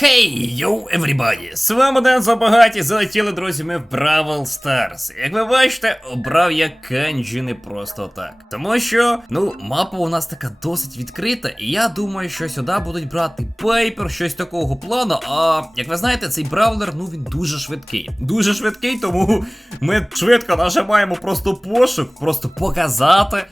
Хей, йоу, everybody! З вами Ден Забагаті, залетіли, друзі, ми в Бравл Старс. Як ви бачите, обрав я канджі не просто так. Тому що, ну, мапа у нас така досить відкрита, і я думаю, що сюди будуть брати Пайпер, щось такого плану. А як ви знаєте, цей бравлер, ну він дуже швидкий. Дуже швидкий, тому ми швидко нажимаємо просто пошук, просто показати,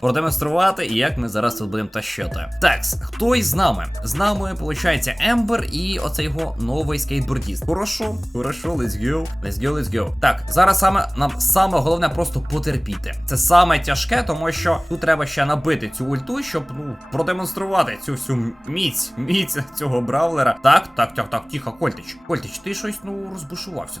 продемонструвати, як ми зараз тут будемо тащити. Так, хто із нами? З нами, виходить, Ембер і оцей його новий скейтбордіст. Хорошо, хорошо, let's go. Let's go, let's go. Так, зараз саме нам саме головне просто потерпіти. Це саме тяжке, тому що тут треба ще набити цю ульту, щоб ну продемонструвати цю всю міць, міць цього бравлера. Так, так, так, так, тихо, Кольтич. Кольтич, ти щось ну розбушувався,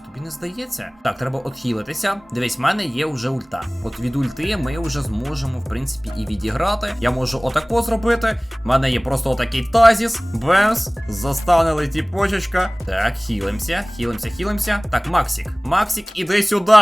тобі не здається? Так, треба отхилитися. Дивись, в мене є вже ульта. От від ульти ми вже зможемо, в принципі, і відіграти. Я можу отако зробити. У мене є просто отакий тазіс. Бемс. Застанили ті почечка. Так, хилимся, хилимся, хилимся. Так, Максик. Максик, іди сюди.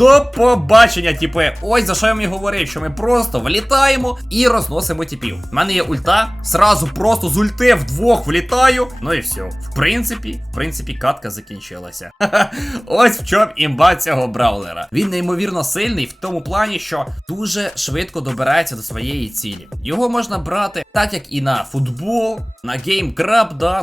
До побачення, типи. Ось за що я вам говорив, що ми просто влітаємо і розносимо типів. У мене є ульта, сразу просто з ульти вдвох влітаю. Ну і все. В принципі, в принципі, катка закінчилася. Ось в чому імба цього браулера. Він неймовірно сильний в тому плані, що дуже швидко добирається до своєї цілі. Його можна брати так, як і на футбол, на геймкраб, да.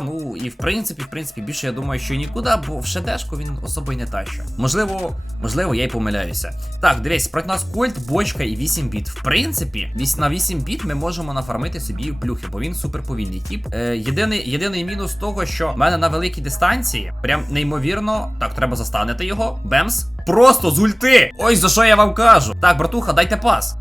Ну і в принципі, в принципі, більше я думаю, що нікуди, бо в шедешку він особо й не тащить. Можливо, можливо, я й помиляюся. Так, дивись, проти нас Кольт, бочка і 8 біт. В принципі, на 8 біт ми можемо нафармити собі плюхи, бо він суперповільний тип. Е, єдиний, єдиний мінус того, що в мене на великій дистанції, прям неймовірно, так, треба застанити його. Бемс. Просто з ульти. Ось за що я вам кажу. Так, братуха, дайте пас.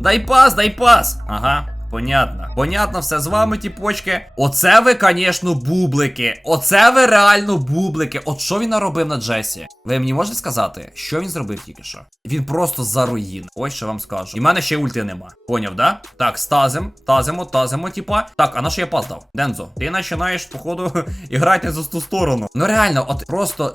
Дай пас, дай пас. Ага. Понятно. Понятно, все з вами, ті почки. Оце ви, звісно, бублики. Оце ви реально бублики. От що він наробив на Джесі? Ви мені можете сказати, що він зробив тільки що? Він просто заруїн. Ось що вам скажу. І в мене ще ульти нема. Поняв, да? Так, стазим, тазимо, тазимо, типа. Так, а на що я пас дав? Дензо, ти починаєш, походу, іграти за ту сторону. Ну реально, от просто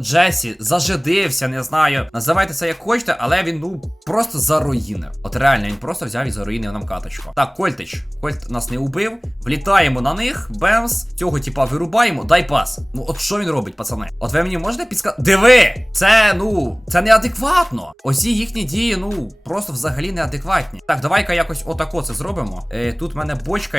Джесі зажидився, не знаю. Називайте це як хочете, але він, ну, просто заруїнив. От реально, він просто взяв і заруїнив нам каточку. Так, Кольтич. Кольт нас не убив. Влітаємо на них. Бемс. Цього типа вирубаємо. Дай пас. Ну, от що він робить, пацани? От ви мені можете підсказати? Диви! Це, ну, це неадекватно. Осі їхні дії, ну, просто взагалі неадекватні. Так, давай-ка якось отако це зробимо. Е, тут в мене бочка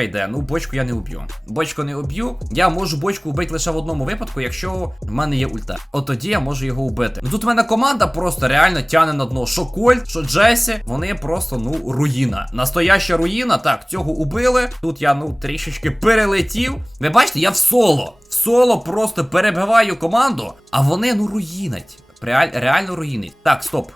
йде. Ну, бочку я не уб'ю. Бочку не уб'ю. Я можу бочку вбити лише в одному випадку, якщо в мене є ульта. От тоді я можу його вбити. Ну тут в мене команда просто реально тяне на дно. Що Кольт, що Джесі, вони просто, ну, руїна. Настояща руїна. Так, цього убили. Тут я, ну, трішечки перелетів. Ви бачите, я в соло. В соло просто перебиваю команду, а вони, ну, руїнать. Реаль, реально руїнить. Так, стоп.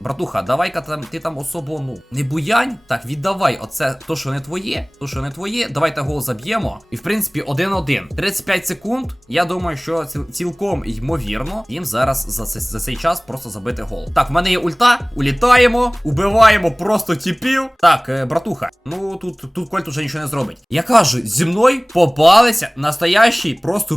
Братуха, давай-ка там ти там особо, ну, не буянь. Так, віддавай. Оце то, що не твоє, то, що не твоє. Давайте гол заб'ємо. І в принципі, 1-1. 35 секунд. Я думаю, що цілком ймовірно їм зараз за, цей- за цей час просто забити гол. Так, в мене є ульта. Улітаємо, убиваємо просто тіпів. Так, е, братуха, ну тут, тут Кольт уже нічого не зробить. Я кажу, зі мною попалися настоящі просто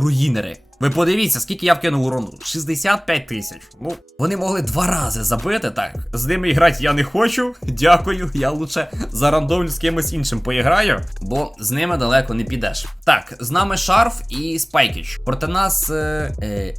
руїнери. Ви подивіться, скільки я вкинув урону. 65 тисяч. Ну, вони могли два рази забити. Так, з ними грати я не хочу. Дякую. Я лучше зарандомлю з кимось іншим поіграю, бо з ними далеко не підеш. Так, з нами шарф і спайкіч. Проти нас е, е,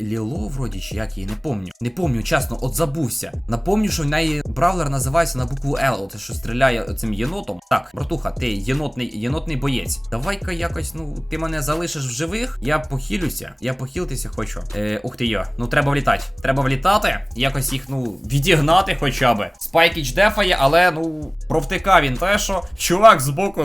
Ліло, вроді, чи як її, не помню. Не помню, чесно, от забувся. Напомню, що в неї бравлер називається на букву L, от що стріляє цим єнотом. Так, братуха, ти єнотний, єнотний боєць. Давай-ка якось, ну, ти мене залишиш в живих, я похилюся, я похилитися хочу. Е, ух ти йо, ну треба влітати. Треба влітати, якось їх, ну, відігнати хоча би. Спайкіч дефає, але, ну, провтикав він те, що чувак збоку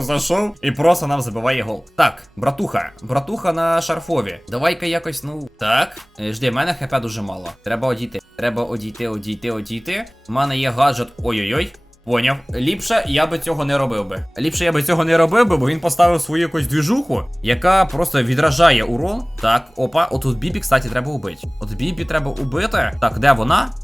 зайшов і просто нам забиває гол. Так, братуха, братуха на шарфові. Давай-ка якось, ну. Так. Е, Жди, в мене хп дуже мало. Треба одійти. Треба одійти, одійти, одійти. У мене є гаджет. Ой-ой-ой. Поняв. Ліпше я би цього не робив би. Ліпше я би цього не робив би, бо він поставив свою якусь двіжуху, яка просто відражає урон. Так, опа, отут Бібі, кстати, треба убити. От Бібі треба убити. Так, де вона?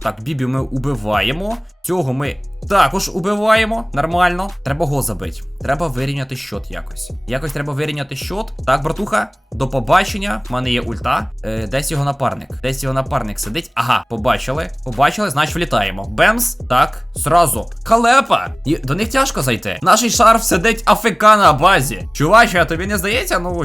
Так, Бібі ми убиваємо. Цього ми також убиваємо. Нормально. Треба гол забити. Треба вирівняти щот якось. Якось треба вирівняти щот. Так, братуха, до побачення. В мене є ульта. Е, десь його напарник. Десь його напарник сидить. Ага, побачили. Побачили, значить влітаємо. Бемс. Так, зразу. Халепа! І до них тяжко зайти. Наш шарф сидить АФК на базі. Чуваче, а тобі не здається, ну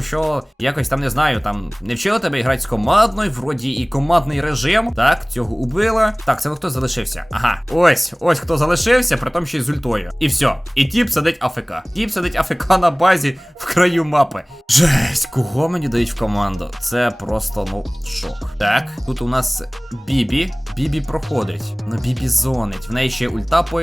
що якось там не знаю, там не вчили тебе грати з командною, вроді і командний режим. Так, цього убила. Так, це хто залишився? Ага, ось, ось хто залишився, при тому ще й з ультою. І все. І тіп сидить АФК. Тіп сидить АФК на базі в краю мапи. Жесть, кого мені дають в команду? Це просто, ну, шок. Так, тут у нас Бібі. Бібі проходить. Ну, Бібі зонить. В неї ще ульта, по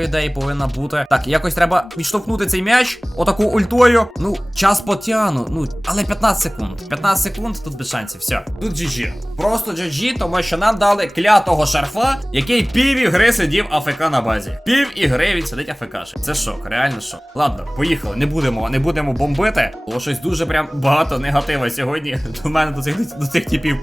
ідеї, повинна бути. Так, якось треба відштовхнути цей м'яч. Отаку ультою. Ну, час потягну. Ну, але 15 секунд. 15 секунд, тут без шансів. Все. Тут GG. Просто GG, тому що нам дали клятого шарфа, який пів ігри сидів АФК на базі. Пів ігри він сидить АФК. Це шок, реально шок. Ладно, поїхали. Не будемо, не будемо бомбити. Бо щось дуже прям багато негатива сьогодні. До мене до цих до цих типів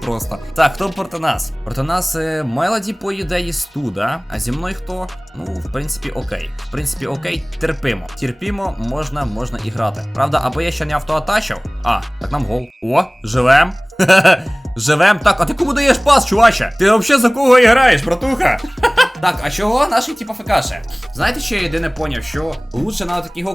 просто. Так, хто проти нас? Проти нас е, Мелоді по сту, да? А зі мною хто? Ну, в принципі, окей. В принципі, окей, терпимо. Терпімо, можна, можна і грати. Правда, або я ще не автоатачив. А, так нам гол. О, живем. Живем. Так, а ти кому даєш пас, чуваче? Ти взагалі за кого граєш, братуха? Так, а чого наші типа ФКші? Знаєте, що я єдине поняв, що лучше на такі його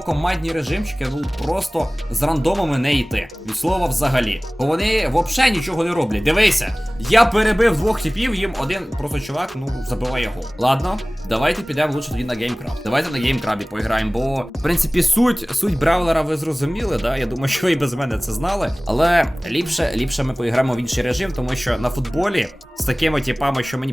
командні режимчики, ну просто з рандомами не йти. Від слова взагалі. Бо вони взагалі нічого не роблять. Дивися, я перебив двох типів, їм один просто чувак, ну, забиває гол. Ладно, давайте підемо лучше тоді на геймкраб. Давайте на геймкрабі поіграємо, бо в принципі суть суть браулера ви зрозуміли, да? Я думаю, що і без мене це знали. Але ліпше, ліпше ми поіграємо в інший режим, тому що на футболі з такими типами, що мені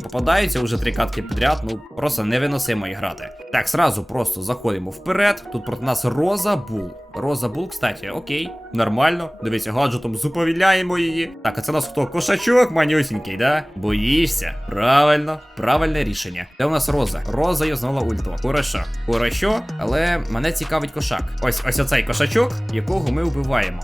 попадаються уже три катки підряд, ну просто невиносимо і грати. Так, сразу просто заходимо вперед. Тут проти нас Роза Бул. Роза Бул, кстати, окей, нормально. Дивіться, гаджетом зуповіляємо її. Так, а це у нас хто? Кошачок манюсінький, да? Боїшся? Правильно, правильне рішення. Де у нас Роза? Роза юзнула ульту. Хорошо. Хорошо, але мене цікавить кошак. Ось ось оцей кошачок, якого ми вбиваємо.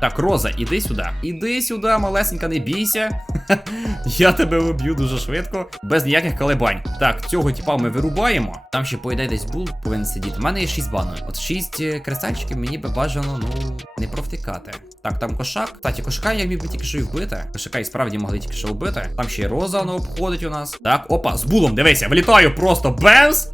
Так, Роза, іди сюди. Іди сюди, малесенька, не бійся. Я тебе уб'ю дуже швидко, без ніяких колебань. Так, цього типа ми вирубаємо. Там ще, по ідеї, десь бул повинен сидіти. У мене є 6 банок. От 6 кристальчиків мені би бажано, ну, не провтикати. Так, там кошак. Кстати, кошака я міг би тільки що і вбити. Кошака і справді могли тільки що вбити. Там ще й роза воно обходить у нас. Так, опа, з булом, дивися, влітаю просто бемс.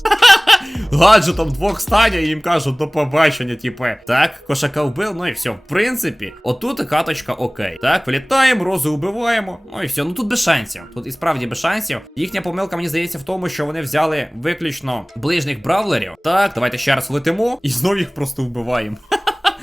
гаджетом двох станя і їм кажуть до побачення, типи. Так, кошака вбив, ну і все. В принципі, отут каточка окей. Так, влітаємо, розу убиваємо. Ну і все. Ну тут без шансів. Тут і справді без шансів. Їхня помилка, мені здається, в тому, що вони взяли виключно ближніх бравлерів. Так, давайте ще раз летимо і знов їх просто вбиваємо.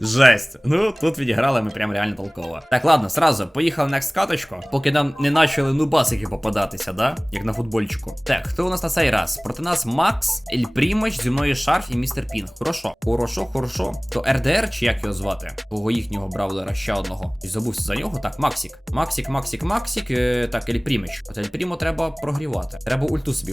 Жесть. Ну, тут відіграли ми прям реально толково. Так, ладно, сразу поїхали на каточку, поки нам не почали нубасики попадатися, да? Як на футбольчику. Так, хто у нас на цей раз? Проти нас Макс, Ель Примач, зі мною Шарф і містер Пінг. Хорошо, хорошо, хорошо. То РДР, чи як його звати? Того їхнього бравлера ще одного. І забувся за нього. Так, Максик. Максик, Максик, Максик. Е, так, Ель Примач. От Ель Прімо треба прогрівати. Треба ульту собі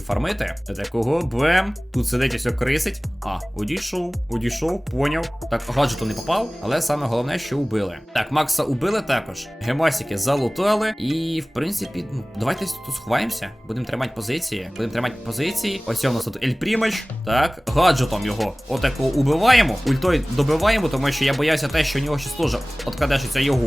фармити. Такого бем. Тут сидить ось крисить. А, одійшов, одійшов, поняв. Так, гаджету не попав, але саме головне, що убили. Так, Макса убили також. Гемасики залутали. І, в принципі, ну, давайте тут сховаємося. Будемо тримати позиції. Будемо тримати позиції. Ось у нас тут Ель Примач. Так, гаджетом його отако убиваємо. Ультою добиваємо, тому що я боявся те, що у нього щось теж откадешиться його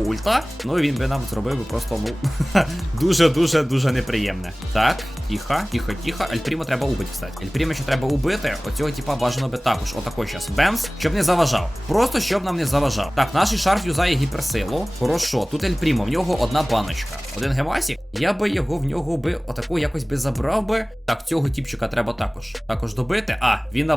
ульта. Ну він би нам зробив би просто, ну, дуже-дуже дуже неприємне. Так, тихо, тихо, тихо. Ель Прімо треба убити, кстати. Ель ще треба убити. Оцього типа бажано би також. Отако щас. Бемс, щоб не заважав. Просто щоб нам не заважав. Так, наш шарф юзає гіперсилу. Хорошо, тут Ель Прімо, в нього одна баночка. Один гемасік. Я би його в нього би отако якось би забрав би. Так, цього тіпчика треба також. Також добити. А, він на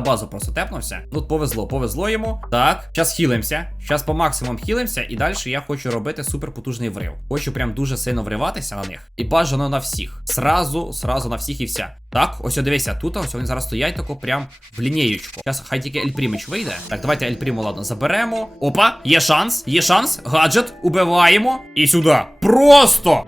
базу просто тепнувся. Тут повезло, повезло йому. Так, зараз хілимося. Зараз по максимум хілимося. І далі я хочу робити суперпотужний врив. Хочу прям дуже сильно вриватися на них. І бажано на всіх. Сразу, сразу на всіх і вся. Так, ось дивися, тут ось вони зараз стоять тако прям в лінієчку. Зараз хай тільки Ель Приміч вийде. Так, давайте Ель Приму, ладно, заберемо. Опа, є шанс, є шанс. Гаджет, убиваємо. І сюди. Просто!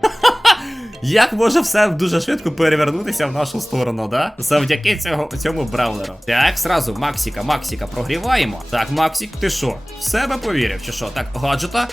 Як може все дуже швидко перевернутися в нашу сторону, да? Завдяки цього цьому бравлеру. Так, сразу Максіка, Максіка прогріваємо. Так, Максік, ти що? В себе повірив, чи що? Так, гаджета.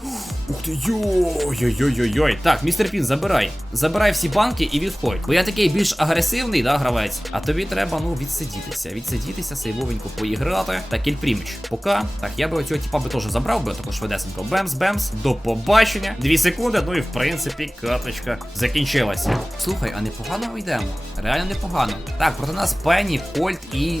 Ух ти, йой-йой-йой-йой. Так, містер Пін, забирай. Забирай всі банки і відходь. Бо я такий більш агресивний, да, гравець. А тобі треба, ну, відсидітися. Відсидітися, сейвовенько поіграти. Так, кільпріміч. Пока. Так, я би оцього типа би теж забрав би також швидесенько. Бемс, бемс. До побачення. Дві секунди, ну і в принципі каточка закінчилася. Слухай, а непогано ми йдемо. Реально непогано. Так, проти нас Пенні, Кольт і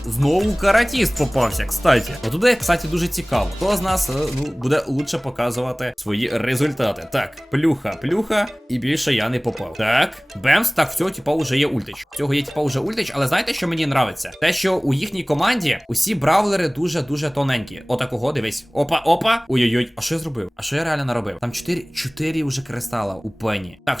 знову каратіст попався, кстати. Отуди, кстати, дуже цікаво. Хто з нас е, ну, буде лучше показувати свої результати? Так, плюха, плюха, і більше я не попав. Так, Бемс, так, всього, типа, вже є ультич. Всього є, типа, вже ультич, але знаєте, що мені нравиться? Те, що у їхній команді усі бравлери дуже-дуже тоненькі. Отакого, дивись. Опа, опа. Ой-ой-ой, а що я зробив? А що я реально наробив? Там 4, 4 вже кристала у пені. Так,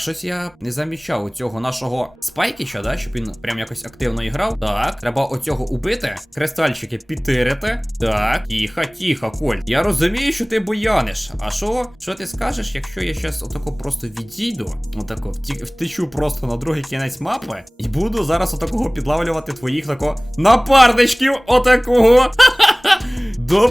щось я не замічав у цього нашого спайкіча, да, щоб він прям якось активно іграв. Так, треба оцього убити. Кристальчики підтирити. Так, тихо, тихо, Коль. Я розумію, що ти буяниш. А що? Що ти скажеш, якщо я щас отако просто відійду? Отако, втечу просто на другий кінець мапи і буду зараз отакого підлавлювати твоїх тако напарничків отакого. До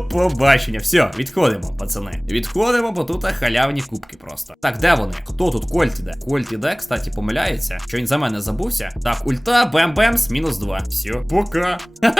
побачення. Все, відходимо, пацани. Відходимо, бо тут халявні кубки просто. Так, де вони? Хто тут? Кольт іде? Кольт іде, кстати, помиляється. Що він за мене забувся? Так, ульта, бем-бемс, мінус 2. Все, пока.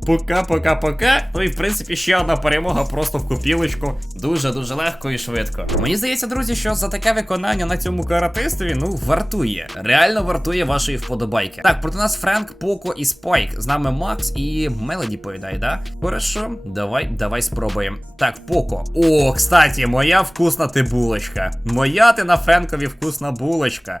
Пока, пока, пока. Ну і в принципі ще одна перемога просто в копілочку. Дуже-дуже легко і швидко. Мені здається, друзі, що за таке виконання на цьому каратистові, ну, вартує. Реально вартує вашої вподобайки. Так, проти нас Френк, Поко і Спайк. З нами Макс і Мелоді поїдає, да? Хорошо, давай, давай спробуємо. Так, Поко. О, кстати, моя вкусна ти булочка. Моя ти на Френкові вкусна булочка.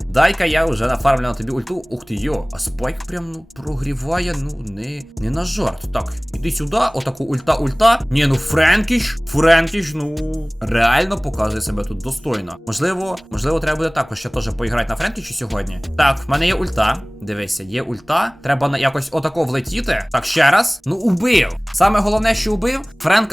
Дай-ка я вже нафармлю на тобі ульту. Ух ти йо, а Спайк прям ну прогріває, ну не, не на жарт. Так, іди сюди, отаку ульта-ульта. Ні, ну Френкіч, Френкіч, ну реально показує себе тут достойно. Можливо, можливо, треба буде також ще теж поіграти на Френкічі сьогодні. Так, в мене є ульта. Дивися, є ульта. Треба на якось отако влетіти. Так, ще раз. Ну, убив. Саме головне, що убив. Френк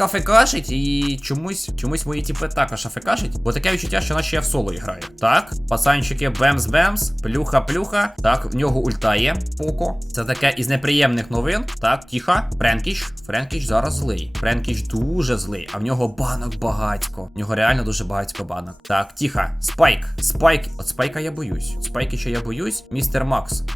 афекашить і чомусь, чомусь мої тіпи також афекашить. Бо таке відчуття, що наче я в соло граю. Так, пацанчики, бемс-бемс, плюха-плюха. Так, в нього ульта є. Поко. Це таке із неприємних новин. Так, тихо. Френкіч. Френкіч зараз злий. Френкіч дуже злий. А в нього банок багатько. В нього реально дуже багатько банок. Так, тихо. Спайк. Спайк. От спайка я боюсь. Спайки ще я боюсь. Містер Макс.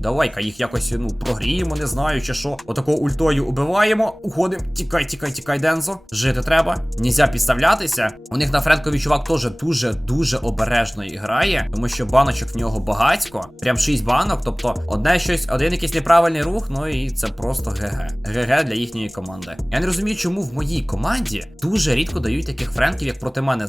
Давай-ка їх якось, ну, прогріємо, не знаю, чи що. Отако ультою убиваємо. Уходимо. Тікай, тікай, тікай, Дензо. Жити треба. Нельзя підставлятися. У них на Френкові чувак теж дуже-дуже обережно грає, тому що баночок в нього багатько. Прям 6 банок. Тобто, одне щось, один якийсь неправильний рух, ну і це просто ГГ. ГГ для їхньої команди. Я не розумію, чому в моїй команді дуже рідко дають таких френків, як проти мене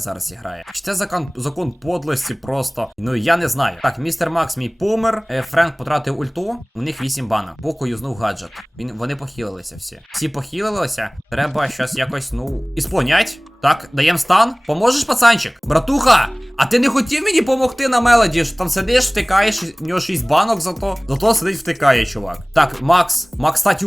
зараз грає. Чи це закон, закон подлості просто? Ну я не знаю. Так, містер Макс мій помер. Е, Френк потратив ульту. У них 8 банок. Боку юзнув гаджет. Він, вони похилилися всі. Всі похилилися. Треба щось якось, ну, ісполнять. Так, даєм стан. Поможеш, пацанчик? Братуха! А ти не хотів мені допомогти на мелоді? Там сидиш, втикаєш, в нього 6 банок, зато зато сидить, втикає, чувак. Так, Макс. Макс, кстати,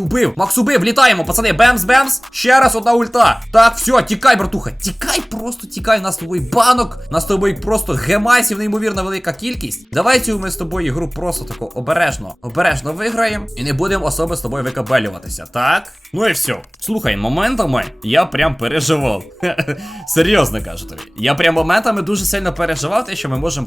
убив. Макс убив, літаємо, пацани. Бемс, бемс. Ще раз одна ульта. Так, все, тікай, братуха. Тікай, просто тікай. У нас з тобою банок. У нас з тобою просто гемайсів, неймовірно велика кількість. Давай ми з тобою ігру просто тако обережно, обережно виграємо. І не будемо особо з тобою викабелюватися. Так? Ну і все. Слухай, моментами я прям переживав. Серйозно кажу тобі. Я прям моментами дуже сильно переживав те, що ми можемо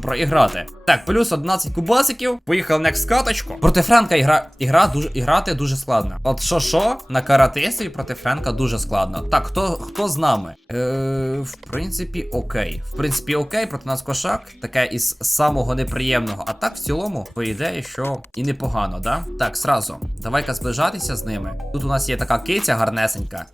проіграти. Так, плюс 11 кубасиків. Поїхав next каточку. Проти Френка ігра, ігра дуже, іграти дуже складно. От що що, на каратисті проти Френка дуже складно. Так, хто, хто з нами? Е, в принципі, окей. В принципі, окей, проти нас кошак. Таке із самого неприємного. А так, в цілому, по ідеї, що і непогано, да? Так, сразу. Давай-ка зближатися з ними. Тут у нас є така киця гарнесенька,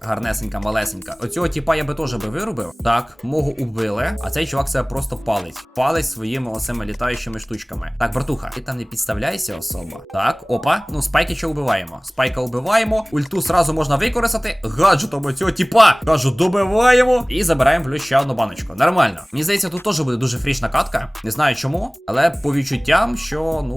гарнесенька, малесенька. Оцього типа я би теж би вирубив. Так, мого убили, а цей чувак себе просто палить. Палить своїми оцими літаючими штучками. Так, братуха, ти там не підставляйся особа. Так, опа. Ну, спайки ще убиваємо. Спайка убиваємо. Ульту сразу можна використати. Гаджетом оцього типа. Кажу, добиваємо. І забираємо плюс ще одну баночку. Нормально. Мені здається, тут теж буде дуже фрішна катка. Не знаю чому, але по відчуттям, що ну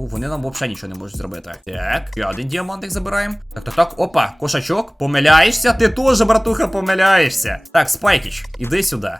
вони нам взагалі нічого не можуть зробити. Так, ще один діамант. діамантик забираємо. Так, так, так, опа, кошачок, помиляєшся? Ти теж, братуха, помиляєшся. Так, Спайкіч, іди сюди.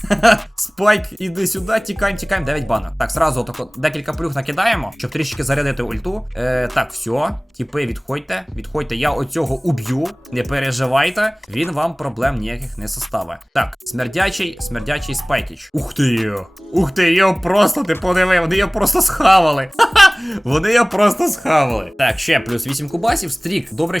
Спайк, іди сюди, тікаємо, тікаємо. 9 банок. Так, сразу отако декілька плюх накидаємо, щоб трішки зарядити ульту. Е, так, все, тіпи, відходьте, відходьте, я оцього уб'ю. Не переживайте, він вам проблем ніяких не составить. Так, смердячий, смердячий спайкіч. Ух ти! Ух ти, його просто ти подиви, вони його просто схавали. Вони його просто схавали. Так, ще плюс 8 кубасів. Стрік. Добре,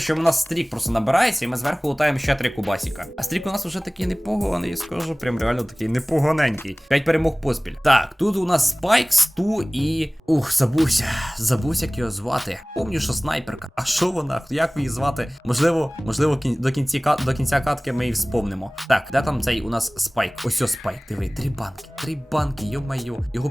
що в нас стрік просто набирається, і ми зверху лутаємо ще 3 кубасіка. А стрік у нас вже такий непоганий, скажу, прям реально такий непоганенький. 5 перемог поспіль. Так, тут у нас Спайк, Сту і. Ух, забувся. Забувся, як його звати. Помню, що снайперка. А що вона? Як її звати? Можливо, можливо, до кінці до кінця катки ми її вспомнимо. Так, де там цей у нас спайк? Ось о спайк. Диви, три банки, три банки, йо-майо. Його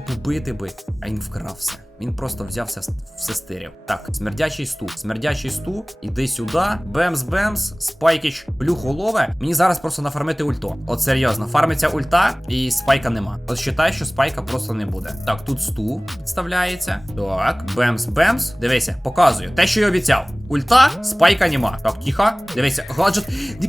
побити би, а він вкрав все. Він просто взявся все стирів. Так, смердячий сту. Смердячий сту. Іди сюди. Бемс-бемс. Спайкіч плюхолове. Мені зараз просто нафармити ульто. От серйозно, фармиться ульта і спайка нема. От считай, що спайка просто не буде. Так, тут сту підставляється. Так, бемс-бемс. Дивися, показую. Те, що я обіцяв. Ульта, спайка нема. Так, тихо. Дивися, гаджет. Не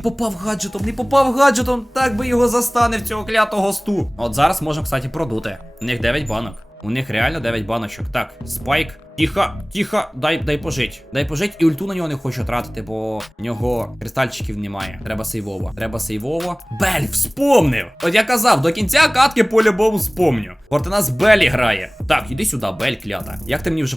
попав гаджетом, не попав гаджетом. Так би його застане в цього клятого сту. От зараз можемо, кстати, продути. У них 9 банок. У них реально 9 баночок. Так, спайк. Тихо, тихо, дай дай пожить. Дай пожить і ульту на нього не хочу тратити, бо в нього кристальчиків немає. Треба сейвово. Треба сейвово. Бель, вспомнив! От я казав, до кінця катки по-любому вспомню. Проти нас Белі грає. Так, іди сюди, Бель клята. Як ти мені вже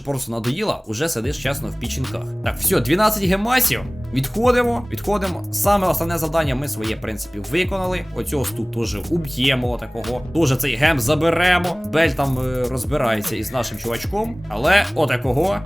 просто надоїла, уже сидиш чесно в пічінках. Так, все, 12 гемасів. Відходимо, відходимо. Саме основне завдання ми своє, в принципі, виконали. Оцього тут теж уб'ємо такого. Дуже цей гем заберемо. Бель там е, розбирається із нашим чувачком. Але отакого.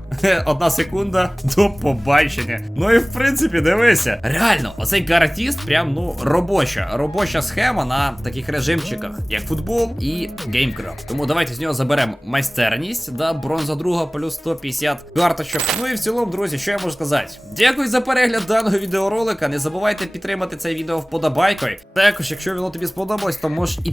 Одна секунда до побачення. Ну і в принципі, дивися. Реально, оцей каратіст прям ну робоча. Робоча схема на таких режимчиках, як футбол і геймкрафт. Тому давайте з нього заберемо майстерність, да, бронза друга плюс 150 карточок. Ну і в цілому, друзі, що я можу сказати? Дякую за перегляд даного відеоролика. Не забувайте підтримати це відео вподобайкою. Також, якщо воно тобі сподобалось, то можеш і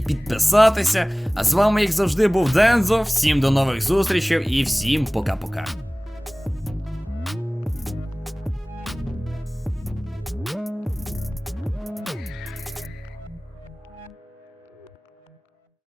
підписатися. А з вами, як завжди, був Дензо. Всім до нових зустрічей і всім пока-пока.